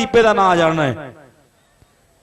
ਦੀਪੇ ਦਾ ਨਾਂ ਜਾਣਨਾ ਹੈ।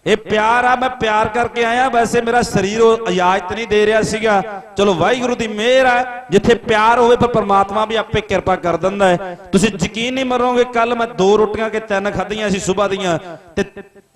ਇਹ ਪਿਆਰ ਆ, ਮੈਂ ਪਿਆਰ ਕਰਕੇ ਆਇਆ। ਵੈਸੇ ਮੇਰਾ ਸਰੀਰ ਉਹ ਇਜਾਜ਼ਤ ਨਹੀਂ ਦੇ ਰਿਹਾ ਸੀਗਾ। ਚਲੋ, ਵਾਹਿਗੁਰੂ ਦੀ ਮਿਹਰ ਹੈ ਜਿੱਥੇ ਪਿਆਰ ਹੋਵੇ ਪਰ ਪ੍ਰਮਾਤਮਾ ਵੀ ਆਪੇ ਕਿਰਪਾ ਕਰ ਦਿੰਦਾ ਹੈ। ਤੁਸੀਂ ਯਕੀਨ ਨਹੀਂ ਮੰਨੋਗੇ ਕੱਲ ਮੈਂ ਦੋ ਰੋਟੀਆਂ ਕੇ ਤਿੰਨ ਖਾਧੀਆਂ ਸੀ ਸਵੇਰ ਦੀਆਂ। ਤੇ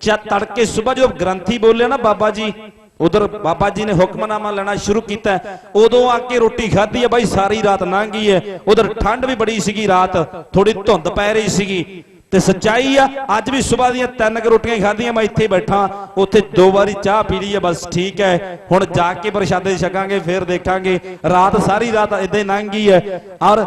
ਚਾ ਤੜਕੇ ਸਵੇਰ ਜਦੋਂ ਗ੍ਰੰਥੀ ਬੋਲਿਆ ਨਾ ਬਾਬਾ ਜੀ, ਉਧਰ ਬਾਬਾ ਜੀ ਨੇ ਹੁਕਮਨਾਮਾ ਲੈਣਾ ਸ਼ੁਰੂ ਕੀਤਾ। ਉਦੋਂ ਆ ਕੇ ਰੋਟੀ ਖਾਧੀ ਹੈ ਬਾਈ, ਸਾਰੀ ਰਾਤ ਲੰਘ ਗਈ ਹੈ। ਉਧਰ ਠੰਡ ਵੀ ਬੜੀ ਸੀਗੀ ਰਾਤ। ਥੋੜੀ ਧੁੰਦ ਪੈ ਰਹੀ ਸੀਗੀ। ਤੇ ਸੱਚਾਈ ਆ, ਅੱਜ ਵੀ ਸਵੇਰ ਦੀਆਂ ਤਿੰਨ ਕੁ ਰੋਟੀਆਂ ਹੀ ਖਾਧੀਆਂ, ਮੈਂ ਇੱਥੇ ਹੀ ਬੈਠਾ, ਉੱਥੇ ਦੋ ਵਾਰੀ ਚਾਹ ਪੀ ਲਈ ਹੈ ਬਸ ਠੀਕ ਹੈ। ਹੁਣ ਜਾ ਕੇ ਪ੍ਰਸ਼ਾਦੇ ਛਕਾਂਗੇ, ਫਿਰ ਦੇਖਾਂਗੇ। ਰਾਤ ਸਾਰੀ ਰਾਤ ਇਦਾਂ ਹੀ ਲੰਘ ਗਈ ਹੈ। ਔਰ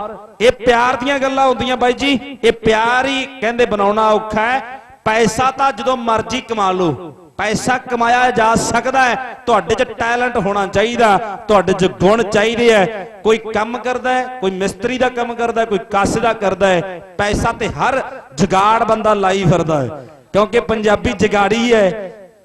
ਇਹ ਪਿਆਰ ਦੀਆਂ ਗੱਲਾਂ ਹੁੰਦੀਆਂ ਬਾਈ ਜੀ, ਇਹ ਪਿਆਰ ਹੀ ਕਹਿੰਦੇ ਬਣਾਉਣਾ ਔਖਾ ਹੈ, ਪੈਸਾ ਤਾਂ ਜਦੋਂ ਮਰਜ਼ੀ ਕਮਾ ਲਓ। ਪੈਸਾ ਕਮਾਇਆ ਜਾ ਸਕਦਾ ਹੈ, ਤੁਹਾਡੇ 'ਚ ਟੈਲੈਂਟ ਹੋਣਾ ਚਾਹੀਦਾ, ਤੁਹਾਡੇ 'ਚ ਗੁਣ ਚਾਹੀਦੇ ਹੈ। ਕੋਈ ਕੰਮ ਕਰਦਾ ਹੈ, ਕੋਈ ਮਿਸਤਰੀ ਦਾ ਕੰਮ ਕਰਦਾ ਹੈ, ਕੋਈ ਕੱਸ ਦਾ ਕਰਦਾ ਹੈ, ਪੈਸਾ ਤੇ ਹਰ ਜਗਾੜ ਬੰਦਾ ਲਾਈ ਫਿਰਦਾ ਹੈ। ਕਿਉਂਕਿ ਪੰਜਾਬੀ ਜਗਾੜੀ ਹੈ,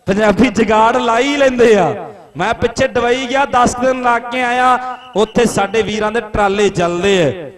ਪੰਜਾਬੀ ਜਗਾੜ ਲਾਈ ਲੈਂਦੇ ਆ। ਮੈਂ ਪਿੱਛੇ ਦਵਾਈ ਗਿਆ 10 ਦਿਨ ਲਾ ਕੇ ਆਇਆ, ਉੱਥੇ ਸਾਡੇ ਵੀਰਾਂ ਦੇ ਟਰਾਲੇ ਚੱਲਦੇ ਐ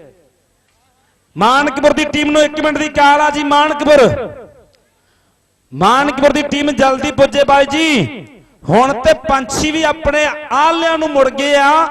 ਮਾਨਕਪੁਰ ਦੀ ਟੀਮ ਨੂੰ 1 ਮਿੰਟ ਦੀ ਕਾਲ ਆ ਜੀ, ਮਾਨਕਪੁਰ। ਮਾਨਕਪੁਰ ਦੀ ਟੀਮ ਜਲਦੀ ਪੁੱਜੇ ਬਾਈ ਜੀ। ਹੁਣ ਤੇ ਪੰਛੀ ਵੀ ਆਪਣੇ ਆਲਿਆਂ ਨੂੰ ਮੁੜ ਗਏ ਆ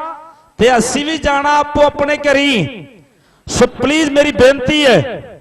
ਤੇ ਅਸੀਂ ਵੀ ਜਾਣਾ ਆਪੋ ਆਪਣੇ ਘਰੀ। ਸੋ ਪਲੀਜ਼ ਮੇਰੀ ਬੇਨਤੀ ਹੈ,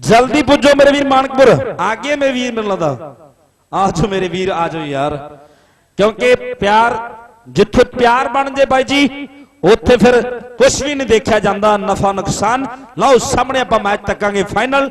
ਜਲਦੀ ਪੁੱਜੋ ਮੇਰੇ ਵੀਰ ਮਾਨਕਪੁਰ। ਆਗੇ ਮੇਰੇ ਵੀਰ ਮੈਨੂੰ ਲੱਗਦਾ। ਆਜੋ ਮੇਰੇ ਵੀਰ, ਆ ਜਾਓ ਯਾਰ। ਕਿਉਂਕਿ ਪਿਆਰ, ਜਿੱਥੇ ਪਿਆਰ ਬਣ ਜੇ ਬਾਈ ਜੀ, ਉੱਥੇ ਫਿਰ ਕੁਝ ਵੀ ਨਹੀਂ ਦੇਖਿਆ ਜਾਂਦਾ, ਨਫਾ ਨੁਕਸਾਨ। ਲਓ ਸਾਹਮਣੇ ਆਪਾਂ ਮੈਚ ਤੱਕਾਂਗੇ ਫਾਈਨਲ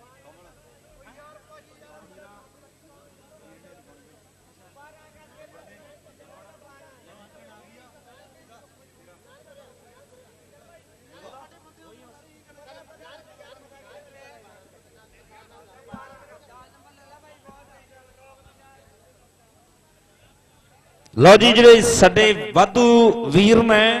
ਲਓ ਜੀ, ਜਿਹੜੇ ਸਾਡੇ ਵਾਧੂ ਵੀਰ ਨੇ,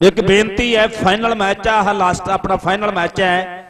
ਇੱਕ ਬੇਨਤੀ ਹੈ ਫਾਈਨਲ ਮੈਚ ਆ, ਆਹ ਲਾਸਟ ਆਪਣਾ ਫਾਈਨਲ ਮੈਚ ਹੈ।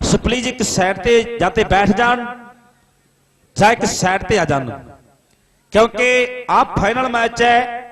ਸੋ ਪਲੀਜ਼ ਇੱਕ ਸਾਈਡ ਤੇ ਜਾਂ ਤੇ ਬੈਠ ਜਾਣ, ਜਾਂ ਇੱਕ ਸਾਈਡ ਤੇ ਆ ਜਾਣ। ਕਿਉਂਕਿ ਆਹ ਫਾਈਨਲ ਮੈਚ ਹੈ,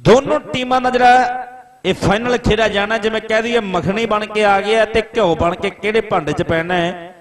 ਦੋਨੋਂ ਟੀਮਾਂ ਦਾ ਜਿਹੜਾ ਇਹ ਫਾਈਨਲ ਖੇਡਿਆ ਜਾਣਾ, ਜਿਵੇਂ ਕਹਿ ਦਈਏ ਮੱਖਣੀ ਬਣ ਕੇ ਆ ਗਿਆ ਤੇ ਘਿਓ ਬਣ ਕੇ ਕਿਹੜੇ ਭਾਂਡੇ 'ਚ ਪੈਣਾ ਹੈ,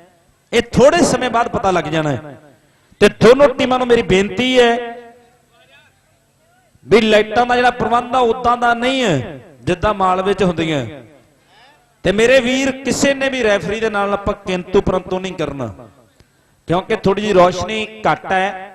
ਇਹ ਥੋੜੇ ਸਮੇਂ ਬਾਅਦ ਪਤਾ ਲੱਗ ਜਾਣਾ ਹੈ। ਤੇ ਦੋਨੋਂ ਟੀਮਾਂ ਨੂੰ ਮੇਰੀ ਬੇਨਤੀ ਹੈ ਵੀ ਲਾਈਟਾਂ ਦਾ ਜਿਹੜਾ ਪ੍ਰਬੰਧ ਆ ਉਦਾਂ ਦਾ ਨਹੀਂ ਹੈ, ਜਿੱਦਾਂ ਮਾਲਵੇ 'ਚ ਹੁੰਦੀਆਂ। ਤੇ ਮੇਰੇ ਵੀਰ ਕਿਸੇ ਨੇ ਵੀ ਰੈਫਰੀ ਦੇ ਨਾਲ ਆਪਾਂ ਕਿੰਤੂ ਪਰੰਤੂ ਨਹੀਂ ਕਰਨਾ। ਕਿਉਂਕਿ ਥੋੜੀ ਜਿਹੀ ਰੋਸ਼ਨੀ ਘੱਟ ਹੈ।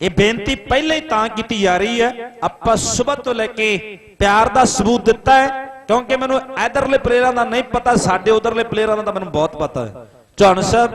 ਇਹ ਬੇਨਤੀ ਪਹਿਲਾਂ ਹੀ ਤਾਂ ਕੀਤੀ ਜਾ ਰਹੀ ਹੈ, ਆਪਾਂ ਸਵੇਰ ਤੋਂ ਲੈ ਕੇ ਪਿਆਰ ਦਾ ਸਬੂਤ ਦਿੱਤਾ ਹੈ, ਕਿਉਂਕਿ ਮੈਨੂੰ ਇਧਰਲੇ ਪਲੇਅਰਾਂ ਦਾ ਨਹੀਂ ਪਤਾ, ਸਾਡੇ ਉਧਰਲੇ ਪਲੇਅਰਾਂ ਦਾ ਤਾਂ ਮੈਨੂੰ ਬਹੁਤ ਪਤਾ ਹੈ। ਚੌਹਾਨ ਸਾਹਿਬ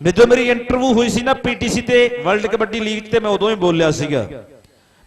ਜਦੋਂ ਮੇਰੀ ਇੰਟਰਵਿਊ ਹੋਈ ਸੀ ਨਾ ਪੀਟੀਸੀ ਤੇ ਵਰਲਡ ਕਬੱਡੀ ਲੀਗ ਤੇ ਮੈਂ ਉਦੋਂ ਹੀ ਬੋਲਿਆ ਸੀਗਾ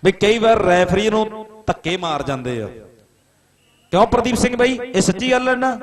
ਵੀ ਕਈ ਵਾਰ ਰੈਫਰੀ ਨੂੰ ਧੱਕੇ ਮਾਰ ਜਾਂਦੇ ਆ। ਕਿਉਂ ਪ੍ਰਦੀਪ ਸਿੰਘ ਬਾਈ? ਇਹ ਸੱਚੀ ਗੱਲ ਹੈ ਨਾ।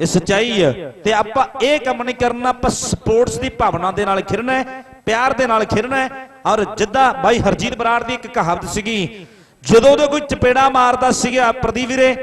ਇਹ ਸੱਚਾਈ ਹੈ ਤੇ ਆਪਾਂ ਇਹ ਕੰਮ ਨਹੀਂ ਕਰਨਾ, ਆਪਾਂ ਸਪੋਰਟਸ ਦੀ ਭਾਵਨਾ ਦੇ ਨਾਲ ਖੇਡਣਾ ਹੈ, ਪਿਆਰ ਦੇ ਨਾਲ ਖੇਡਣਾ ਹੈ। ਔਰ ਜਿੱਦਾਂ ਬਾਈ ਹਰਜੀਤ ਬਰਾੜ ਦੀ ਇੱਕ ਕਹਾਵਤ ਸੀਗੀ, ਜਦੋਂ ਉਹਦੇ ਕੋਈ ਚਪੇੜਾ ਮਾਰਦਾ ਸੀਗਾ ਪ੍ਰਦੀਪ ਵੀਰੇ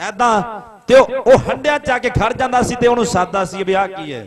ਐਦਾਂ ਤੇ ਉਹ ਉਹ ਹੰਡਿਆਂ ਚ ਆ ਕੇ ਖੜ ਜਾਂਦਾ ਸੀ ਤੇ ਉਹਨੂੰ ਸਾਦਾ ਸੀ ਵੀ ਆਹ ਕੀ ਹੈ।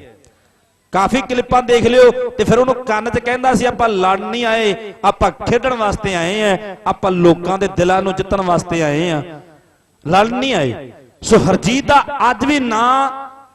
ਕਾਫੀ ਕਲਿੱਪਾਂ ਦੇਖ ਲਿਓ ਤੇ ਫਿਰ ਉਹਨੂੰ ਕੰਨ 'ਚ ਕਹਿੰਦਾ ਸੀ, ਆਪਾਂ ਲੜ ਨਹੀਂ ਆਏ, ਆਪਾਂ ਖੇਡਣ ਵਾਸਤੇ ਆਏ ਆ, ਆਪਾਂ ਲੋਕਾਂ ਦੇ ਦਿਲਾਂ ਨੂੰ ਜਿੱਤਣ ਵਾਸਤੇ ਆਏ ਆ। ਲੜ ਨਹੀਂ ਆਏ। ਸੋ ਹਰਜੀਤ ਦਾ ਅੱਜ ਵੀ ਨਾਂ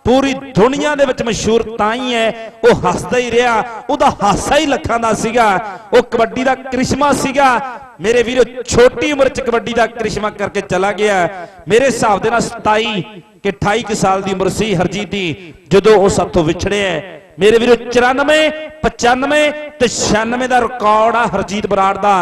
ਪੂਰੀ ਦੁਨੀਆ ਦੇ ਵਿੱਚ ਮਸ਼ਹੂਰ ਤਾਂ ਹੀ ਹੈ। ਉਹ ਹੱਸਦਾ ਹੀ ਰਿਹਾ, ਉਹਦਾ ਹਾਸਾ ਹੀ ਲੱਖਾਂ ਦਾ ਸੀਗਾ। ਉਹ ਕਬੱਡੀ ਦਾ ਕ੍ਰਿਸ਼ਮਾ ਸੀਗਾ। ਮੇਰੇ ਵੀਰੋ, ਛੋਟੀ ਉਮਰ 'ਚ ਕਬੱਡੀ ਦਾ ਕ੍ਰਿਸ਼ਮਾ ਕਰਕੇ ਚਲਾ ਗਿਆ। ਮੇਰੇ ਹਿਸਾਬ ਦੇ ਨਾਲ 27 ਕਿ 28 ਕੁ ਸਾਲ ਦੀ ਉਮਰ ਸੀ ਹਰਜੀਤ ਦੀ, ਜਦੋਂ ਉਹ ਸਭ ਤੋਂ ਵਿਛੜਿਆ ਮੇਰੇ ਵੀਰੋ 94 95 ਤੇ 96 ਦਾ ਰਿਕਾਰਡ ਆ ਹਰਜੀਤ ਬਰਾੜ ਦਾ।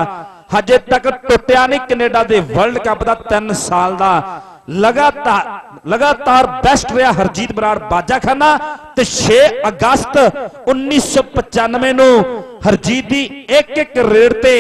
ਹਜੇ ਤੱਕ ਟੁੱਟਿਆ ਨਹੀਂ ਕੈਨੇਡਾ ਦੇ ਵਰਲਡ ਕੱਪ ਦਾ 3 ਸਾਲ ਦਾ। ਲਗਾਤਾਰ ਲਗਾਤਾਰ ਬੈਸਟ ਰਿਹਾ ਹਰਜੀਤ ਬਰਾੜ ਬਾਜਾਖਾਨਾ ਤੇ 6 ਅਗਸਤ 1995 ਨੂੰ ਹਰਜੀਤ ਦੀ ਇੱਕ ਇੱਕ ਰੇਡ ਤੇ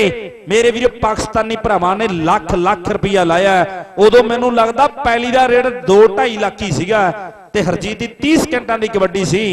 ਮੇਰੇ ਵੀਰੋ ਪਾਕਿਸਤਾਨੀ ਭਰਾਵਾਂ ਨੇ ਲੱਖ ਲੱਖ ਰੁਪਇਆ ਲਾਇਆ। ਉਦੋਂ ਮੈਨੂੰ ਲੱਗਦਾ ਪਹਿਲੀ ਦਾ ਰੇਡ 2.5 ਲੱਖ ਹੀ ਸੀਗਾ ਤੇ ਹਰਜੀਤ ਦੀ 30 ਸਕਿੰਟਾਂ ਦੀ ਕਬੱਡੀ ਸੀ।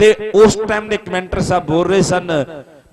ਤੇ ਉਸ ਟਾਈਮ ਦੇ ਕਮੈਂਟਰ ਸਾਹਿਬ ਬੋਲ ਰਹੇ ਸਨ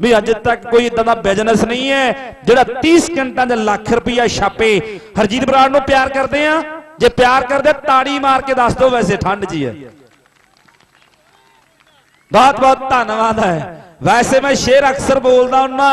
ਵੀ ਅੱਜ ਤੱਕ ਕੋਈ ਇਦਾਂ ਦਾ ਬਿਜ਼ਨਸ ਨਹੀਂ ਹੈ ਜਿਹੜਾ 30 ਸਕਿੰਟਾਂ ਦੇ ਲੱਖ ਰੁਪਇਆ ਛਾਪੇ। ਹਰਜੀਤ ਬਰਾੜ ਨੂੰ ਪਿਆਰ ਕਰਦੇ ਆ ਜੇ ਪਿਆਰ ਕਰਦੇ ਤਾੜੀ ਮਾਰ ਕੇ ਦੱਸ ਦਿਓ ਵੈਸੇ ਠੰਡ 'ਚ ਹੈ ਬਹੁਤ ਬਹੁਤ ਧੰਨਵਾਦ ਹੈ। ਵੈਸੇ ਮੈਂ ਸ਼ੇਰ ਅਕਸਰ ਬੋਲਦਾ ਹੁੰਨਾ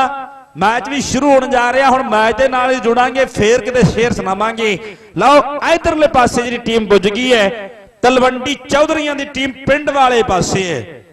ਮੈਚ ਵੀ ਸ਼ੁਰੂ ਹੋਣ ਜਾ ਰਿਹਾ, ਹੁਣ ਮੈਚ ਦੇ ਨਾਲ ਹੀ ਜੁੜਾਂਗੇ, ਫੇਰ ਕਿਤੇ ਸ਼ੇਰ ਸੁਣਾਵਾਂਗੇ। ਲਓ, ਇਧਰਲੇ ਪਾਸੇ ਜਿਹੜੀ ਟੀਮ ਪੁੱਜ ਗਈ ਹੈ, ਤਲਵੰਡੀ ਚੌਧਰੀਆਂ ਦੀ ਟੀਮ ਪਿੰਡ ਵਾਲੇ ਪਾਸੇ ਹੈ।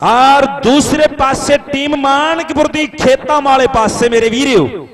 ਔਰ ਦੂਸਰੇ ਪਾਸੇ ਟੀਮ ਮਾਨਕਪੁਰ ਦੀ ਖੇਤਾਂ ਵਾਲੇ ਪਾਸੇ ਮੇਰੇ ਵੀਰਿਓ।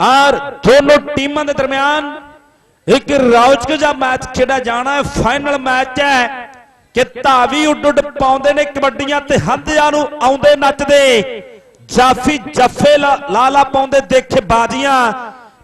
ਔਰ ਦੋਨੋਂ ਟੀਮਾਂ ਦੇ ਦਰਮਿਆਨ ਇੱਕ ਰੌਚਕ ਜਿਹਾ ਮੈਚ ਖੇਡਿਆ ਜਾਣਾ ਹੈ। ਫਾਈਨਲ ਮੈਚ ਹੈ ਕਿ ਧਾਵੀ ਉੱਡ ਉੱਡ ਪਾਉਂਦੇ ਨੇ ਕਬੱਡੀਆਂ ਤੇ ਹੰਦਿਆਂ ਨੂੰ ਆਉਂਦੇ ਨੱਚਦੇ। ਜਾਫੀ ਜੱਫੇ ਲਾ ਲਾ ਲਾ ਪਾਉਂਦੇ ਦੇਖੇ ਬਾਜੀਆਂ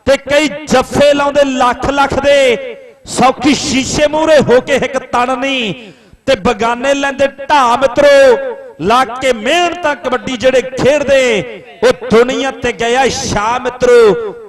ਤੇ ਕਈ ਜੱਫੇ ਲਾਉਂਦੇ ਲੱਖ ਲੱਖ ਦੇ। ਸੌਖੀ ਸ਼ੀਸ਼ੇ ਮੂਹਰੇ ਹੋ ਕੇ ਇੱਕ ਤਣ ਨਹੀਂ। ਤੇ ਬਗਾਨੇ ਲੈਂਦੇ ਢਾ ਮਿੱਤਰੋ, ਲਾ ਕੇ ਮਿਹਨਤਾਂ ਕਬੱਡੀ ਜਿਹੜੇ ਖੇਡਦੇ, ਉਹ ਦੁਨੀਆ ਤੇ ਗਿਆ ਸ਼ਾਹ ਮਿੱਤਰੋ,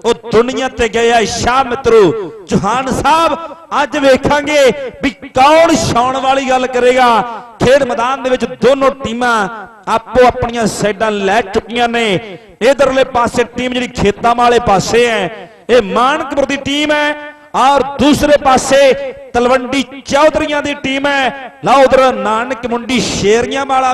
ਉਹ ਦੁਨੀਆ ਤੇ ਗਿਆ ਸ਼ਾਹ ਮਿੱਤਰੋ। ਜਹਾਨ ਸਾਹਿਬ, ਅੱਜ ਵੇਖਾਂਗੇ ਵੀ ਕੌਣ ਛਾਉਣ ਵਾਲੀ ਗੱਲ ਕਰੇਗਾ। ਖੇਡ ਮੈਦਾਨ ਦੇ ਵਿੱਚ ਦੋਨੋਂ ਟੀਮਾਂ ਆਪੋ ਆਪਣੀਆਂ ਸਾਈਡਾਂ ਲੈ ਚੁੱਕੀਆਂ ਨੇ। ਇਧਰਲੇ ਪਾਸੇ ਟੀਮ ਜਿਹੜੀ ਖੇਤਾਂ ਵਾਲੇ ਪਾਸੇ ਹੈ, ਇਹ ਮਾਨਕਪੁਰ ਦੀ ਟੀਮ ਹੈ ਔਰ ਦੂਸਰੇ ਪਾਸੇ ਤਲਵੰਡੀ ਚੌਧਰੀਆਂ ਦੀ ਟੀਮ ਹੈ। ਲਓ ਉਧਰ ਨਾਨਕ ਮੁੰਡੀ ਸ਼ੇਰੀਆਂ ਵਾਲਾ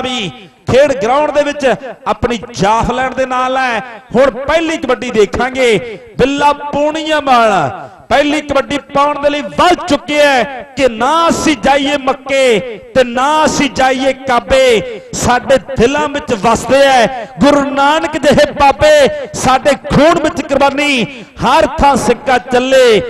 ਵੀ ਖੇਡ ਗਰਾਊਂਡ ਦੇ ਵਿੱਚ ਆਪਣੀ ਜਾਫ ਲੈਣ ਦੇ ਨਾਲ ਹੈ। ਹੁਣ ਪਹਿਲੀ ਕਬੱਡੀ ਦੇਖਾਂਗੇ। ਬਿੱਲਾ ਪੂਣੀਆਂ ਵਾਲਾ ਪਹਿਲੀ ਕਬੱਡੀ ਪਾਉਣ ਦੇ ਲਈ ਵੱਧ ਚੁੱਕਿਆ ਹੈ ਕਿ ਨਾ ਅਸੀਂ ਜਾਈਏ ਮੱਕੇ ਤੇ ਨਾ ਅਸੀਂ ਜਾਈਏ ਕਾਬੇ। ਸਾਡੇ ਦਿਲਾਂ ਵਿੱਚ ਵਸਦੇ ਐ ਗੁਰੂ ਨਾਨਕ ਜਿਹੇ ਬਾਬੇ, ਸਾਡੇ ਖੂਨ ਵਿੱਚ ਕੁਰਬਾਨੀ। ਹਰ ਥਾਂ ਸਿੱਕਾ ਚੱਲੇ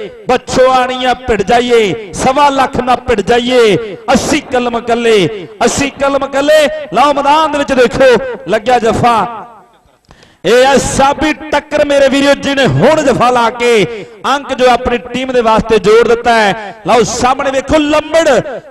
ਬਛੋਆਣੀਆਂ ਭਿੜ ਜਾਈਏ, ਸਵਾ ਲੱਖ ਨਾ ਭਿੜ ਜਾਈਏ। 80 ਕਲਮ ਕੱਲੇ 80 ਕਲਮ ਕੱਲੇ ਲਓ ਮੈਦਾਨ ਦੇ ਵਿੱਚ ਦੇਖੋ, ਲੱਗਿਆ ਜਫਾ। ਇਹ ਹੈ ਸਾਬੀ ਟੱਕਰ ਮੇਰੇ ਵੀਰੋ, ਜਿਹਨੇ ਹੁਣ ਜਫਾ ਲਾ ਕੇ ਅੰਕ ਜੋ ਆਪਣੀ ਟੀਮ ਦੇ ਵਾਸਤੇ ਜੋੜ ਦਿੱਤਾ ਹੈ। ਲਓ, ਸਾਹਮਣੇ ਵੇਖੋ ਲੰਬੜ।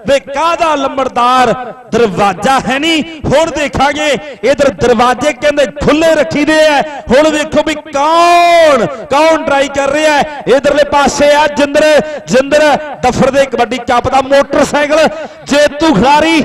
ਵੇ ਕਾਦਾ ਲੰਬੜਦਾਰ? ਦਰਵਾਜ਼ਾ ਹੈ ਨਹੀਂ। ਹੁਣ ਦੇਖਾਂਗੇ, ਇਧਰ ਦਰਵਾਜ਼ੇ ਕਹਿੰਦੇ ਖੁੱਲੇ ਰੱਖੀਦੇ ਐ ਹੁਣ ਵੇਖੋ ਵੀ ਕੌਣ ਕੌਣ ਟਰਾਈ ਕਰ ਰਿਹਾ ਹੈ। ਇਧਰਲੇ ਪਾਸੇ ਆ ਜਿੰਦਰ। ਜਿੰਦਰ ਦਫਰ ਦੇ ਕਬੱਡੀ ਕੱਪ ਦਾ ਮੋਟਰਸਾਈਕਲ। ਜੇਤੂ ਖਿਡਾਰੀ।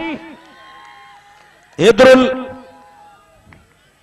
ਇਧਰ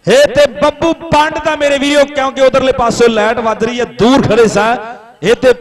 ਇਹ ਤੇ ਬੱਬੂ ਪੰਡ ਦਾ ਮੇਰੇ ਵੀਰੋ, ਕਿਉਂਕਿ ਉਧਰਲੇ ਪਾਸੇ ਲਾਈਟ ਵੱਜ ਰਹੀ ਹੈ, ਦੂਰ ਖੜੇ ਸਾਂ। ਇਹ ਤੇ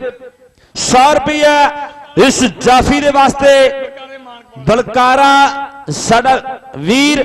100 ਰੁਪਇਆ ਇਸ ਜਾਫੀ ਦੇ ਵਾਸਤੇ ਬਲਕਾਰਾ ਸਾਡਾ ਵੀਰ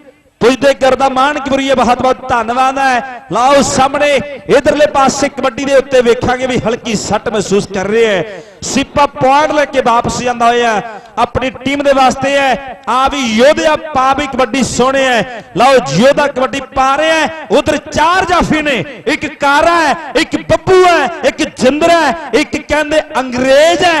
ਪੁੱਜਦੇ ਕਰਦਾ ਮਾਨਕਪੁਰੀਏ ਬਹੁਤ ਬਹੁਤ ਧੰਨਵਾਦ ਹੈ। ਲਾਓ ਸਾਹਮਣੇ ਇਧਰਲੇ ਪਾਸੇ ਕਬੱਡੀ ਦੇ ਉੱਤੇ ਵੇਖਾਂਗੇ ਵੀ ਹਲਕੀ ਸੱਟ ਮਹਿਸੂਸ ਕਰ ਰਿਹਾ ਹੈ। ਸਿੱਪਾ ਪੁਆਇੰਟ ਲੈ ਕੇ ਵਾਪਸ ਜਾਂਦਾ ਹੋਇਆ ਆਪਣੀ ਟੀਮ ਦੇ ਵਾਸਤੇ ਹੈ। ਆ ਵੀ ਯੋਧਿਆ ਪਾ ਵੀ ਕਬੱਡੀ ਸੋਹਣੇ ਹੈ। ਲਓ ਯੋਧਾ ਕਬੱਡੀ ਪਾ ਰਿਹਾ ਹੈ। ਉਧਰ ਚਾਰ ਜਾਫੀ ਨੇ। ਇੱਕ ਕਾਰਾ ਹੈ, ਇੱਕ ਬੱਬੂ ਹੈ, ਇੱਕ ਜਿੰਦਰ ਹੈ, ਇੱਕ ਕਹਿੰਦੇ ਅੰਗਰੇਜ਼ ਹੈ।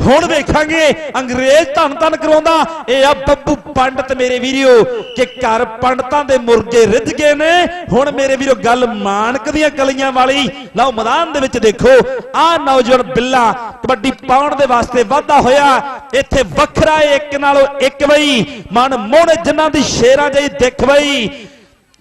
ਹੁਣ ਵੇਖਾਂਗੇ, ਅੰਗਰੇਜ਼ ਧੰਨ ਧੰਨ ਕਰਾਉਂਦਾ। ਇਹ ਆ ਬੱਬੂ ਪੰਡਤ ਮੇਰੇ ਵੀਰਿਓ, ਕਿ ਘਰ ਪੰਡਤ ਦੇ ਮੁਰਗੇ ਰਿੱਝ ਗਏ ਨੇ। ਹੁਣ ਮੇਰੇ ਵੀਰੋ, ਗੱਲ ਮਾਨਕ ਦੀਆਂ ਕਲੀਆਂ ਵਾਲੀ। ਲਓ, ਮੈਦਾਨ ਦੇ ਵਿੱਚ ਦੇਖੋ। ਆਹ ਨੌਜਵਾਨ ਬਿੱਲਾ ਕਬੱਡੀ ਪਾਉਣ ਦੇ ਵਾਸਤੇ ਵਾਧਾ ਹੋਇਆ। ਇੱਥੇ ਵੱਖਰਾ ਇੱਕ ਨਾਲੋਂ ਇੱਕ ਵਈ ਮਨ ਮੋਹਣੇ ਜਿਨ੍ਹਾਂ ਦੀ ਸ਼ੇਰਾਂ ਜਿਹੀ ਦਿੱਖ ਵਈ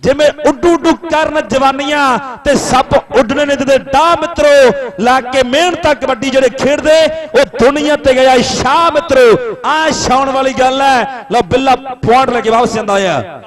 ਜਿਵੇਂ ਉੱਡੂ ਉੱਡੂ ਕਰਨ ਜਵਾਨੀਆਂ ਤੇ ਸੱਪ ਉੱਡਣੇ ਨੇ ਤੇ ਡਾ ਮਿੱਤਰੋ, ਲਾ ਕੇ ਮਿਹਨਤਾਂ ਕਬੱਡੀ ਜਿਹੜੇ ਖੇਡਦੇ, ਉਹ ਦੁਨੀਆ ਤੇ ਗਿਆ ਸ਼ਾਹ ਮਿੱਤਰੋ। ਆ ਛਾਉਣ ਵਾਲੀ ਗੱਲ ਹੈ। ਲਓ, ਬਿੱਲਾ ਪੁਆਇੰਟ ਲੈ ਕੇ ਵਾਪਸ ਜਾਂਦਾ ਹੋਇਆ।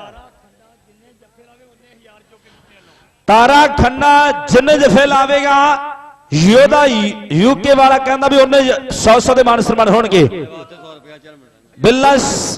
ਤਾਰਾ ਖੰਨਾ ਜਿੰਨੇ ਜਫੇ ਲਾਵੇਗਾ ਯੋਧਾ ਯੂਕੇ ਵਾਲਾ ਕਹਿੰਦਾ ਵੀ ਉਹਨੇ 100 100 ਦੇ ਮਾਨ ਸਨਮਾਨ ਹੋਣਗੇ। ਬਿੱਲਾ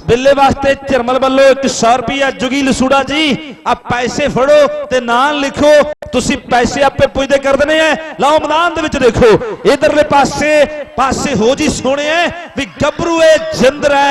ਬਿੱਲੇ ਵਾਸਤੇ ਝਰਮਲ ਵੱਲੋਂ 100 ਰੁਪਿਆ ਜੁਗੀ ਲਸੂੜਾ ਜੀ। ਆ ਪੈਸੇ ਫੜੋ ਤੇ ਨਾਂ ਲਿਖੋ। ਤੁਸੀਂ ਪੈਸੇ ਆਪੇ ਪੁੱਜਦੇ ਕਰ ਦਨੇ ਐ ਲਓ ਮੈਦਾਨ ਦੇ ਵਿੱਚ ਦੇਖੋ। ਇਧਰਲੇ ਪਾਸੇ ਪਾਸੇ ਹੋ ਜੀ ਸੋਹਣੇ ਐ ਵੀ ਗੱਭਰੂ ਏ ਜਿੰਦਰਾ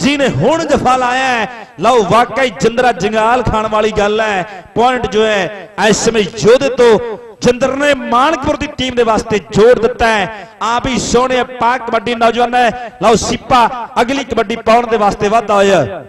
ਜਿਹਨੇ ਹੁਣ ਜਫਾ ਲਾਇਆ ਹੈ। ਲਓ ਵਾਕਈ ਜਿੰਦਰਾ ਜੰਗਾਲ ਖਾਣ ਵਾਲੀ ਗੱਲ ਹੈ। ਪੁਆਇੰਟ ਜੋ ਹੈ, ਇਸ ਸਮੇਂ ਯੋਧੇ ਤੋਂ ਜਿੰਦਰ ਨੇ ਮਾਨਕਪੁਰ ਦੀ ਟੀਮ ਦੇ ਵਾਸਤੇ ਜੋੜ ਦਿੱਤਾ ਹੈ ਆ ਵੀ ਸੋਹਣੇ ਪਾਕ ਕਬੱਡੀ ਨੌਜਵਾਨ ਹੈ ਲਓ ਸਿੱਪਾ ਅਗਲੀ ਕਬੱਡੀ ਪਾਉਣ ਦੇ ਵਾਸਤੇ ਵਾਧਾ ਹੋਇਆ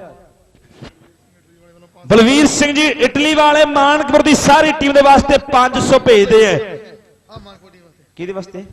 ਬਲਵੀਰ ਸਿੰਘ ਜੀ ਇਟਲੀ ਵਾਲੇ ਮਾਨਕਪੁਰ ਦੀ ਸਾਰੀ ਟੀਮ ਦੇ ਵਾਸਤੇ 500 ਭੇਜਦੇ ਐ ਆ ਮਾਨਕੋਟੀ ਵਾਸਤੇ ਕਿਹਦੇ ਵਾਸਤੇ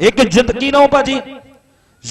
ਇੱਕ ਜ਼ਿੰਦਗੀ ਨਾਮ ਭਾਜੀ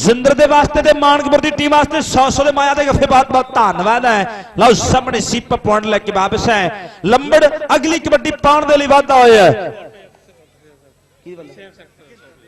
ਜ਼ਿੰਦਰ ਦੇ ਵਾਸਤੇ ਤੇ ਮਾਨਕਪੁਰ ਦੀ ਟੀਮ ਵਾਸਤੇ 100 ਦੇ ਮਾਇਆ ਦੇ ਗੱਫੇ ਬਹੁਤ ਬਹੁਤ ਧੰਨਵਾਦ ਹੈ। ਲਓ ਸਾਹਮਣੇ ਸੀਪ ਪੁਆਇੰਟ ਲੈ ਕੇ ਵਾਪਸ ਹੈ। ਲੰਬੜ ਅਗਲੀ ਕਬੱਡੀ ਪਾਉਣ ਦੇ ਲਈ ਵਾਧਾ ਹੋਇਆ ਹੈ।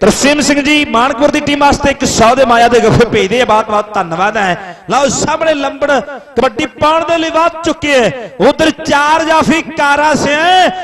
ਤਰਸੀਮ ਸਿੰਘ ਜੀ, ਮਾਨਕਪੁਰ ਦੀ ਟੀਮ ਵਾਸਤੇ 100 ਦੇ ਮਾਇਆ ਦੇ ਗੱਫੇ ਭੇਜਦੇ ਆ, ਬਹੁਤ ਬਹੁਤ ਧੰਨਵਾਦ ਹੈ। ਲਓ, ਸਾਹਮਣੇ ਲੰਬੜ ਕਬੱਡੀ ਪਾਉਣ ਦੇ ਲਈ ਵੱਧ ਚੁੱਕੇ ਹੈ। ਉਧਰ ਚਾਰ ਜਾਫੀ ਕਾਰਾ ਸੇ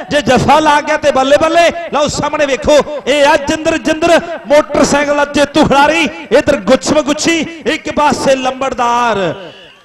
ਜੇ ਜਫਾ ਲੱਗ ਗਿਆ ਤੇ ਬੱਲੇ ਬੱਲੇ। ਲਓ, ਸਾਹਮਣੇ ਵੇਖੋ, ਇਹ ਆ ਜਿੰਦਰ ਜਿੰਦਰ, ਮੋਟਰਸਾਈਕਲ ਦਾ ਤੂੰ ਖਿਡਾਰੀ, ਇਧਰ ਗੁੱਛਮ ਗੁੱਛੀ ਇੱਕ ਪਾਸੇ ਲੰਬੜਦਾਰ।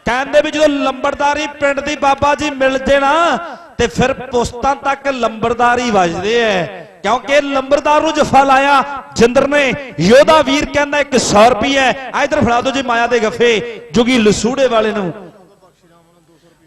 ਕਹਿੰਦੇ ਵੀ ਜਦੋਂ ਲੰਬੜਦਾਰੀ ਪਿੰਡ ਦੀ ਬਾਬਾ ਜੀ ਮਿਲ ਜੇ ਨਾ, ਤੇ ਫਿਰ ਪੁਸਤਾਂ ਤੱਕ ਲੰਬੜਦਾਰੀ ਵੱਜਦੇ ਐ ਕਿਉਂਕਿ ਲੰਬੜਦਾਰ ਨੂੰ ਜਫਾ ਲਾਇਆ ਜਿੰਦਰ ਨੇ ਯੋਧਾ ਵੀਰ ਕਹਿੰਦਾ 100 ਰੁਪਏ ਇਧਰ ਫੜਾ ਦਿਓ ਜੀ ਮਾਇਆ ਦੇ ਗੱਫੇ ਜੁਗੀ ਲਸੂੜੇ ਵਾਲੇ ਨੂੰ।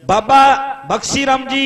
ਬਾਬਾ ਬਖਸ਼ੀ ਰਾਮ ਜੀ,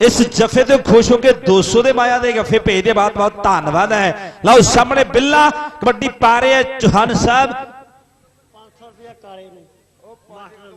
ਇਸ ਜਫੇ ਤੇ ਖੁਸ਼ ਹੋ ਕੇ 200 ਦੇ ਮਾਇਆ ਦੇ ਗੱਫੇ ਭੇਜਦੇ ਬਹੁਤ ਬਹੁਤ ਧੰਨਵਾਦ ਹੈ। ਲਓ ਸਾਹਮਣੇ ਬਿੱਲਾ, ਕਬੱਡੀ ਪਾ ਰਹੇ ਆ ਚੌਹਾਨ ਸਾਹਿਬ 500 ਰੁਪਇਆ ਕਾਲੇ ਨੂੰ ਮਾਸਟਰ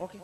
ਓਕੇ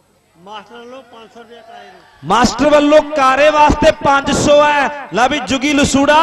ਮਾਸਟਰ ਲੋ 500 ਰੁਪਇਆ ਕਾਲੇ ਮਾਸਟਰ ਵੱਲੋਂ ਕਾਰੇ ਵਾਸਤੇ 500 ਹੈ। ਲਾ ਵੀ ਜੁਗੀ ਲਸੂੜਾ,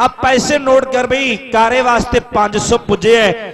ਆ ਪੈਸੇ ਨੋਟ ਕਰ ਬਈ, ਕਾਰੇ ਵਾਸਤੇ 500 ਪੁੱਜੇ ਹੈ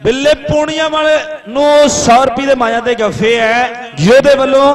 ਬਿੱਲੇ ਪੂਣੀਆਂ ਵਾਲੇ ਨੂੰ 100 ਰੁਪਏ ਦੇ ਮਾਇਆ ਦੇ ਗੱਫੇ ਹੈ ਜਿਹਦੇ ਵੱਲੋਂ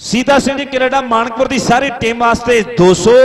ਸੀਤਾ ਸਿੰਘ ਜੀ ਕੈਨੇਡਾ, ਮਾਨਕਪੁਰ ਦੀ ਸਾਰੀ ਟੀਮ ਵਾਸਤੇ 200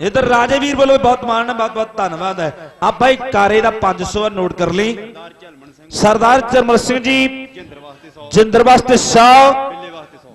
ਇਧਰ ਰਾਜੇਵੀਰ ਵੱਲੋਂ ਵੀ ਬਹੁਤ ਮਾਣ ਹੈ ਬਹੁਤ ਬਹੁਤ ਧੰਨਵਾਦ ਹੈ ਆ ਭਾਈ ਕਾਰੇ ਦਾ 500 ਹੈ ਨੋਟ ਕਰ ਲਈ ਸਰਦਾਰ ਚਰਮਲ ਸਿੰਘ ਜੀ ਜਿੰਦਰ ਵਾਸਤੇ 100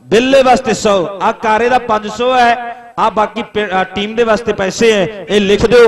ਬਿੱਲੇ ਵਾਸਤੇ 100 ਆ ਕਾਰੇ ਦਾ 500 ਹੈ ਆ ਬਾਕੀ ਪਿੰ- ਆਹ ਟੀਮ ਦੇ ਵਾਸਤੇ ਪੈਸੇ ਹੈ ਇਹ ਲਿਖ ਦਿਓ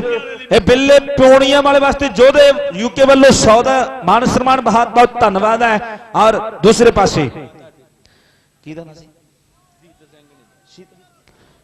ਇਹ ਬਿੱਲੇ ਪੌਣੀਆਂ ਵਾਲੇ ਵਾਸਤੇ ਜੋਧੇ ਯੂਕੇ ਵੱਲੋਂ 100 ਦਾ ਮਾਨ ਸਨਮਾਨ ਬਹੁਤ ਬਹੁਤ ਧੰਨਵਾਦ ਹੈ ਔਰ ਦੂਸਰੇ ਪਾਸੇ ਕਿਹਦਾ ਨਾਮ ਸੀ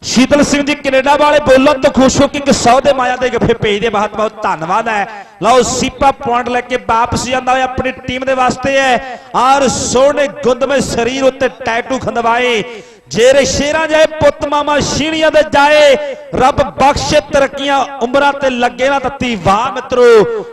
ਸ਼ੀਤਲ ਸਿੰਘ ਜੀ ਕੈਨੇਡਾ ਵਾਲੇ ਬੋਲਣ ਤੋਂ ਖੁਸ਼ ਹੋ ਕੇ ਇੱਕ 100 ਦੇ ਮਾਇਆ ਦੇ ਗੱਫੇ ਭੇਜਦੇ ਬਹੁਤ ਬਹੁਤ ਧੰਨਵਾਦ ਹੈ। ਲਓ, ਸੀਪਾ ਪੁਆਇੰਟ ਲੈ ਕੇ ਵਾਪਸ ਜਾਂਦਾ ਹੋਇਆ, ਆਪਣੀ ਟੀਮ ਦੇ ਵਾਸਤੇ ਹੈ। ਔਰ ਸੋਹਣੇ ਗੁੰਦਵੇਂ ਸਰੀਰ ਉੱਤੇ ਟੈਟੂ ਖੰਦਵਾਏ। ਜੇਰੇ ਸ਼ੇਰਾਂ ਜਾਏ, ਪੁੱਤ ਮਾਮਾ ਸ਼ੀਣੀਆਂ ਦੇ ਜਾਏ, ਰੱਬ ਬਖਸ਼ੇ ਤਰੱਕੀਆਂ ਉਮਰਾਂ ਤੇ ਲੱਗੇ ਨਾ ਤੱਤੀ ਵਾਹ ਮਿੱਤਰੋ।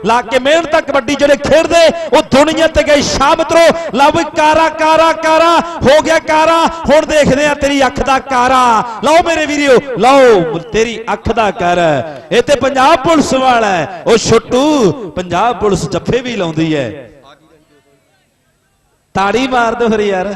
ਲਾ ਕੇ ਮਿਹਨਤ ਕਬੱਡੀ ਜਿਹੜੇ ਖੇਡਦੇ, ਉਹ ਦੁਨੀਆ ਤੇ ਗਏ ਸ਼ਾਹ ਮਿੱਤਰੋ। ਲਓ ਕਾਰਾ ਕਾਰਾ ਕਾਰਾ, ਹੋ ਗਿਆ ਕਾਰਾ, ਹੁਣ ਦੇਖਦੇ ਆ ਤੇਰੀ ਅੱਖ ਦਾ ਕਾਰਾ। ਲਓ ਮੇਰੇ ਵੀਰਿਓ, ਲਓ ਤੇਰੀ ਅੱਖ ਦਾ ਕਰ। ਇਹ ਤੇ ਪੰਜਾਬ ਪੁਲਿਸ ਵਾਲਾ ਉਹ ਛੋਟੂ ਪੰਜਾਬ ਪੁਲਿਸ ਜੱਫੇ ਵੀ ਲਾਉਂਦੀ ਹੈ। ਤਾੜੀ ਮਾਰ ਦੋ ਫਿਰ ਯਾਰ।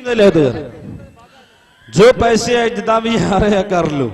ਟੀਮ ਦੇ ਲਿਖ ਦੋ। ਯਾਰ ਜੋ ਪੈਸੇ ਹੈ ਜਿੱਦਾਂ ਵੀ ਆ ਰਹੇ ਆ, ਕਰ ਲਓ।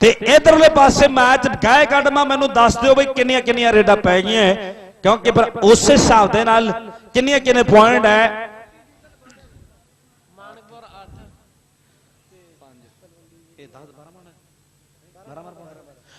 ਤੇ ਇਧਰਲੇ ਪਾਸੇ ਮੈਚ ਗਾਏ ਕੱਢਮਾ ਮੈਨੂੰ ਦੱਸ ਦਿਓ ਬਈ ਕਿੰਨੀਆਂ ਕਿੰਨੀਆਂ ਰੇਡਾਂ ਪੈ ਗਈਆਂ ਕਿਉਂਕਿ ਫਿਰ ਉਸੇ ਹਿਸਾਬ ਦੇ ਨਾਲ ਕਿੰਨੀਆਂ ਕਿੰਨੇ ਪੁਆਇੰਟ ਹੈ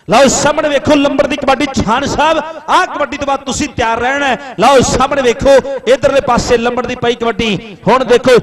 ਲਓ ਸਾਹਮਣੇ ਵੇਖੋ ਲੰਬਰ ਦੀ ਕਬੱਡੀ ਛਾਨ ਸਾਹਿਬ ਆਹ ਕਬੱਡੀ ਤੋਂ ਬਾਅਦ ਤੁਸੀਂ ਤਿਆਰ ਰਹਿਣਾ। ਲਓ ਸਾਹਮਣੇ ਵੇਖੋ ਇਧਰਲੇ ਪਾਸੇ ਲੰਬਰ ਦੀ ਪਈ ਕਬੱਡੀ। ਹੁਣ ਦੇਖੋ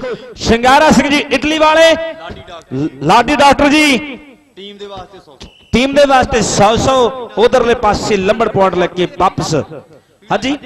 ਸ਼ਿੰਗਾਰਾ ਸਿੰਘ ਜੀ ਇਟਲੀ ਵਾਲੇ ਲਾਡੀ ਡਾਕਟਰ ਜੀ। ਟੀਮ ਦੇ ਵਾਸਤੇ 100 ਟੀਮ ਦੇ ਵਾਸਤੇ 100 100 ਉਧਰਲੇ ਪਾਸੇ ਲੰਬੜ ਪੁਆਇੰਟ ਲੈ ਕੇ ਵਾਪਸ। ਹਾਂਜੀ?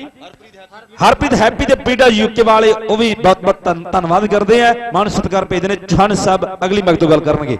ਹਰਪ੍ਰੀਤ ਹੈਪੀ ਤੇ ਪੀਡਾ ਯੂਕੇ ਵਾਲੇ ਉਹ ਵੀ ਬਹੁਤ ਬਹੁਤ ਧੰਨ- ਧੰਨਵਾਦ ਕਰਦੇ ਆ। ਮਾਨ ਸਤਿਕਾਰ ਭੇਜਦੇ ਨੇ ਛਣ ਸਾਹਿਬ ਅਗਲੀ ਮੈਚ ਤੋਂ ਗੱਲ ਕਰਨਗੇ।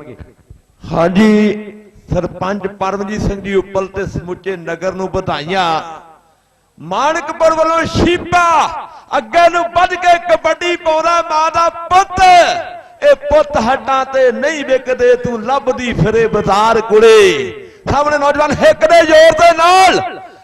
ਹਾਂਜੀ ਸਰਪੰਚ ਪਰਮਜੀਤ ਸਿੰਘ ਜੀ ਉੱਪਲ ਤੇ ਸਮੁੱਚੇ ਨਗਰ ਨੂੰ ਵਧਾਈਆਂ। ਮਾਨਕਪੁਰ ਵੱਲੋਂ ਸ਼ੀਪਾ, ਅੱਗੇ ਨੂੰ ਵੱਧ ਕੇ ਕਬੱਡੀ ਪਾਉਂਦਾ ਮਾਂ ਦਾ ਪੁੱਤ। ਇਹ ਪੁੱਤ ਹੱਡਾਂ ਤੇ ਨਹੀਂ ਵਿਕਦੇ, ਤੂੰ ਲੱਭਦੀ ਫਿਰੇ ਬਾਜ਼ਾਰ ਕੁੜੇ ਸਾਹਮਣੇ ਨੌਜਵਾਨ ਹਿੱਕ ਦੇ ਜ਼ੋਰ ਦੇ ਨਾਲ,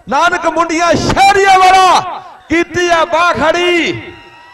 ਨਾਨਕ ਮੁੰਡੀਆਂ ਸ਼ਹਿਰੀਆਂ ਵਾਲਾ ਕੀਤੀ ਆ ਬਾਹ ਖੜੀ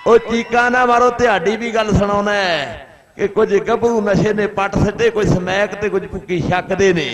ਉਹ ਚੀਕਾ ਨਾ ਮਾਰੋ, ਤੁਹਾਡੀ ਵੀ ਗੱਲ ਸੁਣਾਉਣਾ ਹੈ। ਕਿ ਕੁਝ ਗੱਭਰੂ ਨਸ਼ੇ ਨੇ ਪੱਟ ਸੱਟੇ ਕੋਈ ਸਮੈਕ ਤੇ ਕੁਝ ਭੁੱਕੀ ਛੱਕਦੇ ਨੇ।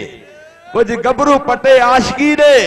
ਕੁਝ ਗੱਭਰੂ ਪੱਟੇ ਆਸ਼ਕੀ ਦੇ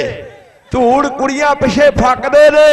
ਧੂੜ ਕੁੜੀਆਂ ਪਿਛੇ ਫੱਕਦੇ ਨੇ।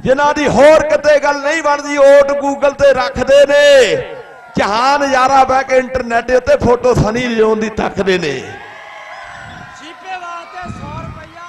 ਜਿਨ੍ਹਾਂ ਦੀ ਹੋਰ ਕਿਤੇ ਗੱਲ ਨਹੀਂ ਬਣਦੀ ਓਟ ਗੂਗਲ ਤੇ ਰੱਖਦੇ ਨੇ। ਜਹਾਨ ਯਾਰਾ ਬਹਿ ਕੇ ਇੰਟਰਨੈਟ ਉੱਤੇ ਫੋਟੋ ਸਨੀ ਲਿਓਨ ਦੀ ਤੱਕਦੇ ਨੇ। ਸ਼ੀਪੇ ਵਾਸਤੇ 100 ਰੁਪਇਆ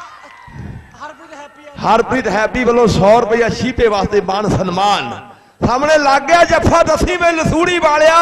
ਹਰਪ੍ਰੀਤ ਹੈਪੀ ਹਰਪ੍ਰੀਤ ਹੈਪੀ ਵੱਲੋਂ 100 ਰੁਪਇਆ ਸ਼ੀਪੇ ਵਾਸਤੇ ਮਾਨ ਸਨਮਾਨ। ਸਾਹਮਣੇ ਲੱਗ ਗਿਆ ਜੱਫਾ ਦਸੀ ਵੇ ਲਸੂੜੀ ਵਾਲਿਆ।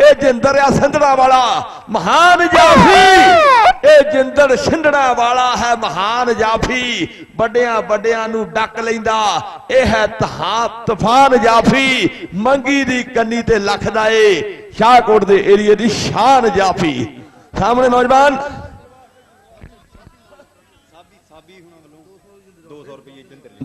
ਇਹ ਜਿੰਦਰ ਆ ਸਿੰਧੜਾ ਵਾਲਾ, ਮਹਾਨ ਜਾਫੀ। ਇਹ ਜਿੰਦਰ ਸਿੰਧੜਾ ਵਾਲਾ ਹੈ ਮਹਾਨ ਜਾਫੀ। ਵੱਡਿਆਂ ਵੱਡਿਆਂ ਨੂੰ ਡੱਕ ਲੈਂਦਾ। ਇਹ ਹੈ ਤਹਾ ਤੂਫਾਨ ਜਾਫੀ। ਮੰਗੀ ਦੀ ਕੰਨੀ ਤੇ ਲੱਖ ਦਾ ਏ। ਸ਼ਾਹਕੋਟ ਦੇ ਏਰੀਏ ਦੀ ਸ਼ਾਨ ਜਾਫੀ। ਸਾਹਮਣੇ ਨੌਜਵਾਨ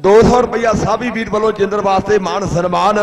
200 ਰੁਪਇਆ ਸਾਬੀ ਵੀਰ ਵੱਲੋਂ ਜਿੰਦਰ ਵਾਸਤੇ ਮਾਨ ਸਨਮਾਨ।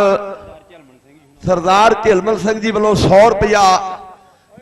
ਸਰਦਾਰ ਝਿਲਮਲ ਸਿੰਘ ਜੀ ਵੱਲੋਂ 100 ਰੁਪਇਆ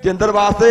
ਜਿੰਦਰ ਵਾਸਤੇ।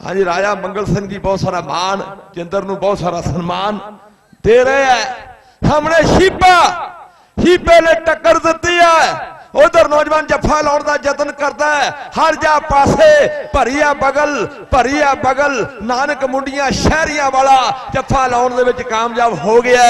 ਹਾਂਜੀ, ਰਾਜਾ ਮੰਗਲ ਸਿੰਘ ਜੀ ਬਹੁਤ ਸਾਰਾ ਮਾਨ ਜਿੰਦਰ ਨੂੰ ਬਹੁਤ ਸਾਰਾ ਸਨਮਾਨ ਦੇ ਰਹੇ ਹੈ। ਸਾਹਮਣੇ ਸ਼ੀਪਾ, ਸ਼ੀਪੇ ਨੇ ਟੱਕਰ ਦਿੱਤੀ ਹੈ। ਉਧਰ ਨੌਜਵਾਨ ਜੱਫਾ ਲਾਉਣ ਦਾ ਯਤਨ ਕਰਦਾ ਹੈ। ਹਰ ਜਾ ਪਾਸੇ ਭਰੀਆ ਬਗਲ ਭਰੀਆ ਬਗਲ, ਨਾਨਕ ਮੁੰਡੀਆਂ ਸ਼ਹਿਰੀਆਂ ਵਾਲਾ ਜੱਫਾ ਲਾਉਣ ਦੇ ਵਿੱਚ ਕਾਮਯਾਬ ਹੋ ਗਿਆ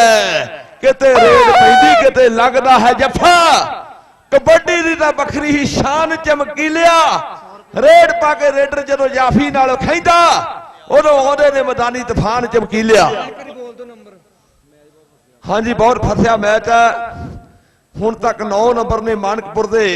ਕਿਤੇ ਰੇਡ ਪੈਂਦੀ, ਕਿਤੇ ਲੱਗਦਾ ਹੈ ਜੱਫਾ। ਕਬੱਡੀ ਦੀ ਤਾਂ ਵੱਖਰੀ ਹੀ ਸ਼ਾਨ ਚਮਕੀਲਿਆ। ਰੇਡ ਪਾ ਕੇ ਰੇਡਰ ਜਦੋਂ ਜਾਫੀ ਨਾਲ ਖੈਂਦਾ ਉਦੋਂ ਆਉਂਦੇ ਨੇ ਮੈਦਾਨੀ ਤੂਫਾਨ ਚਮਕੀਲਿਆ। ਹਾਂਜੀ, ਬਹੁਤ ਫਸਿਆ ਮੈਚ ਹੈ। ਹੁਣ ਤੱਕ 9 ਨੰਬਰ ਨੇ ਮਾਨਕਪੁਰ ਦੇ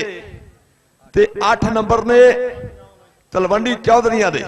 ਤੇ 8 ਨੰਬਰ ਨੇ ਤਲਵੰਡੀ ਚੌਧਰੀਆਂ ਦੇ।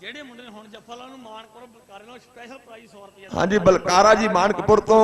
ਜਿਹੜੇ ਮੁੰਡੇ ਨੇ ਹੁਣ ਜੱਫਾ ਲਾਉਣ ਨੂੰ ਮਾਣ ਕਰੋ ਬਲਕਾਰੇ ਨਾਲ ਸਪੈਸ਼ਲ ਪ੍ਰਾਈਜ਼ 100 ਰੁਪਏ ਹਾਂਜੀ ਬਲਕਾਰਾ ਜੀ ਮਾਨਕਪੁਰ ਤੋਂ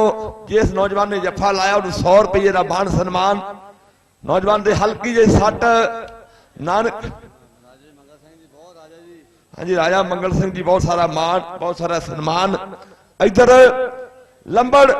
ਜਿਸ ਨੌਜਵਾਨ ਨੇ ਜੱਫਾ ਲਾਇਆ ਉਹਨੂੰ 100 ਰੁਪਏ ਦਾ ਮਾਨ ਸਨਮਾਨ। ਨੌਜਵਾਨ ਦੇ ਹਲਕੀ ਜਿਹੀ ਸੱਟ ਨਾਨਕ। ਹਾਂਜੀ ਰਾਜਾ ਮੰਗਲ ਸਿੰਘ ਜੀ ਬਹੁਤ ਸਾਰਾ ਮਾਣ ਬਹੁਤ ਸਾਰਾ ਸਨਮਾਨ। ਇੱਧਰ ਲੰਬੜ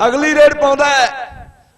ਅਗਲੀ ਰੇਡ ਪਾਉਂਦਾ ਹੈ।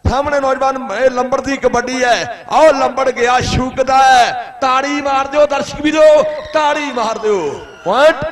ਸਾਹਮਣੇ ਨੌਜਵਾਨ, ਇਹ ਲੰਬੜ ਦੀ ਕਬੱਡੀ ਹੈ। ਆਓ ਲੰਬੜ ਗਿਆ ਸ਼ੂਕਦਾ ਹੈ। ਤਾੜੀ ਮਾਰ ਦਿਓ ਦਰਸ਼ਕ ਵੀਰੋ, ਤਾੜੀ ਮਾਰ ਦਿਓ। ਪੁਆਇੰਟ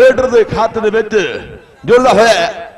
ਰੇਡਰ ਦੇ ਖਾਤੇ ਦੇ ਵਿੱਚ ਜੁੜਦਾ ਹੋਇਆ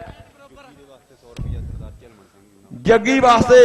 ਜੱਗੀ ਵਾਸਤੇ,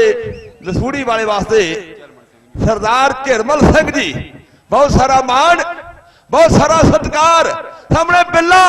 ਲਸੂੜੀ ਵਾਲੇ ਵਾਸਤੇ ਸਰਦਾਰ ਝਿਰਮਲ ਸਿੰਘ ਜੀ, ਬਹੁਤ ਸਾਰਾ ਮਾਣ, ਬਹੁਤ ਸਾਰਾ ਸਤਿਕਾਰ। ਸਾਹਮਣੇ ਬਿੱਲਾ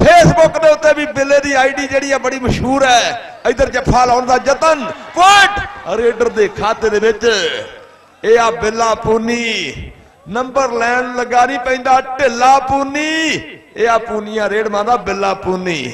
ਫੇਸਬੁੱਕ ਦੇ ਉੱਤੇ ਵੀ ਬਿੱਲੇ ਦੀ ਆਈਡੀ ਜਿਹੜੀ ਆ ਬੜੀ ਮਸ਼ਹੂਰ ਹੈ। ਇਧਰ ਜੱਫਾ ਲਾਉਣ ਦਾ ਯਤਨ। ਪੁਆਇੰਟ ਰੇਡਰ ਦੇ ਖਾਤੇ ਦੇ ਵਿੱਚ ਇਹ ਆ ਬਿੱਲਾ ਪੂਨੀ। ਨੰਬਰ ਲੈਣ ਲੱਗਾ ਨਹੀਂ ਪੈਂਦਾ, ਢਿੱਲਾ ਪੂਨੀ। ਇਹ ਆ ਪੂਨੀਆ ਰੇਡ ਮਾਰਦਾ ਬਿੱਲਾ ਪੂਨੀ।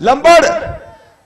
ਲੰਬੜ,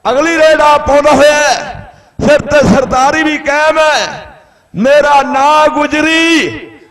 ਅਗਲੀ ਰੇਡ ਆ ਪਾਉਂਦਾ ਹੋਇਆ ਸਿਰ ਤੇ ਸਰਦਾਰੀ ਵੀ ਕਾਇਮ ਹੈ। ਮੇਰਾ ਨਾ ਗੁਜਰੀ,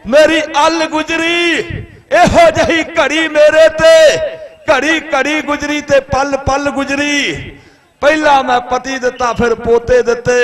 ਮੇਰੀ ਅਲ ਗੁਜਰੀ। ਇਹੋ ਜਹੀ ਘੜੀ ਮੇਰੇ ਤੇ ਘੜੀ ਘੜੀ ਗੁਜਰੀ ਤੇ ਪਲ ਪਲ ਗੁਜਰੀ। ਪਹਿਲਾਂ ਮੈਂ ਪਤੀ ਦਿੱਤਾ, ਫਿਰ ਪੋਤੇ ਦਿੱਤੇ।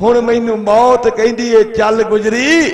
ਹੁਣ ਮੈਨੂੰ ਮੌਤ ਕਹਿੰਦੀ ਏ, ਚੱਲ ਗੁਜਰੀ।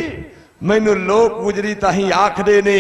ਮੈਨੂੰ ਲੋਕ ਗੁਜਰੀ ਤਾਂ ਹੀ ਆਖਦੇ ਨੇ,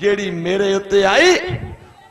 ਜਿਹੜੀ ਮੇਰੇ ਉੱਤੇ ਆਈ,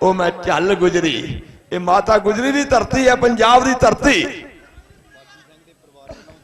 ਉਹ ਮੈਂ ਚੱਲ ਗੁਜਰੀ। ਇਹ ਮਾਤਾ ਗੁਜਰੀ ਦੀ ਧਰਤੀ ਹੈ ਪੰਜਾਬ ਦੀ ਧਰਤੀ।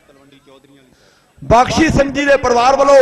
ਤਲਵੰਡੀ ਬਖਸ਼ੀ ਸਿੰਘ ਜੀ ਦੇ ਪਰਿਵਾਰ ਵੱਲੋਂ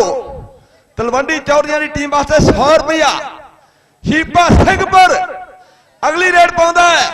ਤਲਵੰਡੀ ਚੌਧਰੀਆਂ ਦੀ ਟੀਮ ਵਾਸਤੇ 100 ਰੁਪਇਆ ਸ਼ੀਪਾ ਸਿੰਘਪੁਰ ਅਗਲੀ ਰੇਡ ਪਾਉਂਦਾ ਹੈ।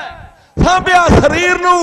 ਸਾਂਭਿਆ ਸਰੀਰ ਨੂੰ।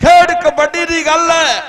ਖੇਡ ਕਬੱਡੀ ਦੀ ਗੱਲ ਹੈ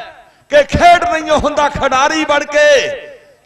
ਕਿ ਖੇਡ ਨਹੀਂ ਹੁੰਦਾ, ਖਿਡਾਰੀ ਬਣ ਕੇ।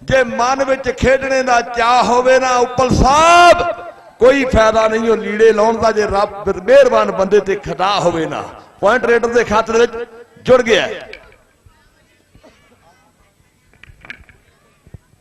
ਜੇ ਮਨ ਵਿੱਚ ਖੇਡਣੇ ਦਾ ਚਾਹ ਹੋਵੇ ਨਾ, ਉੱਪਲ ਸਾਹਿਬ, ਕੋਈ ਫਾਇਦਾ ਨਹੀਂ ਉਹ ਲੀੜੇ ਲਾਉਣ ਦਾ। ਜੇ ਰੱਬ ਮਿਹਰਬਾਨ ਬੰਦੇ ਤੇ ਖਦਾ ਹੋਵੇ ਨਾ ਪੁਆਇੰਟ ਰੇਡਰ ਦੇ ਖਾਤੇ ਵਿੱਚ ਜੁੜ ਗਿਆ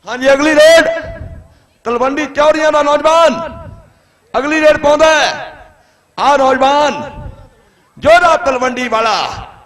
ਹਾਂਜੀ, ਅਗਲੀ ਰੇਡ। ਤਲਵੰਡੀ ਚੌਰੀਆਂ ਦਾ ਨੌਜਵਾਨ। ਅਗਲੀ ਰੇਡ ਪਾਉਂਦਾ ਹੈ। ਆ ਨੌਜਵਾਨ ਜੋਧਾ ਤਲਵੰਡੀ ਵਾਲਾ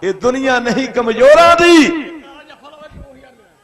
ਇਹ ਦੁਨੀਆ ਨਹੀਂ ਕਮਜ਼ੋਰਾਂ ਦੀ।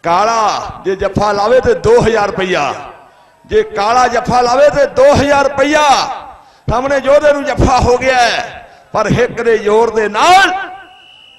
ਕਾਲਾ ਜੇ ਜੱਫਾ ਲਾਵੇ ਤੇ 2000 ਰੁਪਇਆ ਜੇ ਕਾਲਾ ਜੱਫਾ ਲਾਵੇ ਤੇ 2000 ਰੁਪਇਆ ਸਾਹਮਣੇ ਜੋਧੇ ਨੂੰ ਜੱਫਾ ਹੋ ਗਿਆ। ਪਰ ਹਿੱਕ ਦੇ ਜ਼ੋਰ ਦੇ ਨਾਲ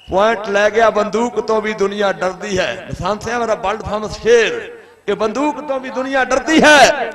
ਪੁਆਇੰਟ ਲੈ ਗਿਆ। ਬੰਦੂਕ ਤੋਂ ਵੀ ਦੁਨੀਆ ਡਰਦੀ ਹੈ। ਨਿਸ਼ਾਨ ਸਿੰਘ ਮੇਰਾ ਵਰਲਡ ਫੇਮਸ ਸ਼ੇਰ ਕਿ ਬੰਦੂਕ ਤੋਂ ਵੀ ਦੁਨੀਆ ਡਰਦੀ ਹੈ।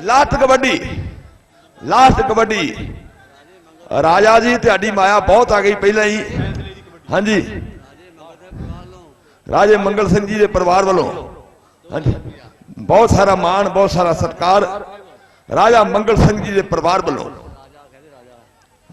ਲਾਸਟ ਕਬੱਡੀ। ਲਾਸਟ ਕਬੱਡੀ। ਰਾਜਾ ਜੀ, ਤੁਹਾਡੀ ਮਾਇਆ ਬਹੁਤ ਆ ਗਈ ਪਹਿਲਾਂ ਹੀ। ਹਾਂਜੀ। ਰਾਜੇ ਮੰਗਲ ਸਿੰਘ ਜੀ ਦੇ ਪਰਿਵਾਰ ਵੱਲੋਂ। ਹਾਂਜੀ। ਬਹੁਤ ਸਾਰਾ ਮਾਣ, ਬਹੁਤ ਸਾਰਾ ਸਤਿਕਾਰ। ਰਾਜਾ ਮੰਗਲ ਸਿੰਘ ਜੀ ਦੇ ਪਰਿਵਾਰ ਵੱਲੋਂ।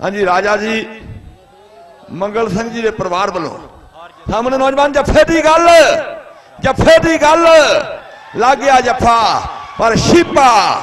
ਹਾਂਜੀ, ਰਾਜਾ ਜੀ, ਮੰਗਲ ਸਿੰਘ ਜੀ ਦੇ ਪਰਿਵਾਰ ਵੱਲੋਂ। ਸਾਹਮਣੇ ਨੌਜਵਾਨ, ਜੱਫੇ ਦੀ ਗੱਲ। ਜੱਫੇ ਦੀ ਗੱਲ। ਲੱਗ ਗਿਆ ਜੱਫਾ। ਪਰ ਸ਼ੀਪਾ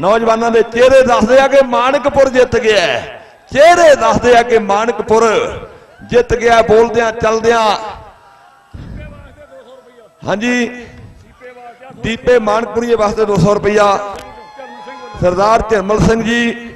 ਨੌਜਵਾਨਾਂ ਦੇ ਚਿਹਰੇ ਦੱਸਦੇ ਆ ਕਿ ਮਾਨਕਪੁਰ ਜਿੱਤ ਗਿਆ ਚਿਹਰੇ ਦੱਸਦੇ ਆ ਕਿ ਮਾਨਕਪੁਰ ਜਿੱਤ ਗਿਆ, ਬੋਲਦਿਆਂ ਚਲਦਿਆਂ। ਹਾਂਜੀ। ਦੀਪੇ ਮਾਨਕਪੁਰੀਏ ਵਾਸਤੇ 200 ਰੁਪਇਆ ਸਰਦਾਰ ਝਰਮਲ ਸਿੰਘ ਜੀ।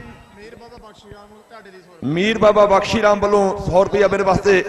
ਮੀਰ ਬਾਬਾ ਬਖਸ਼ੀ ਰਾਮ ਵੱਲੋਂ 100 ਰੁਪਇਆ ਮੇਰੇ ਵਾਸਤੇ।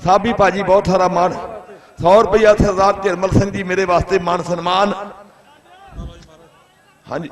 ਸਾਬੀ ਭਾਜੀ ਬਹੁਤ ਸਾਰਾ ਮਾਣ। 100 ਰੁਪਇਆ ਸਰਦਾਰ ਝਰਮਲ ਸਿੰਘ ਜੀ ਮੇਰੇ ਵਾਸਤੇ ਮਾਣ ਸਨਮਾਨ। ਹਾਂਜੀ।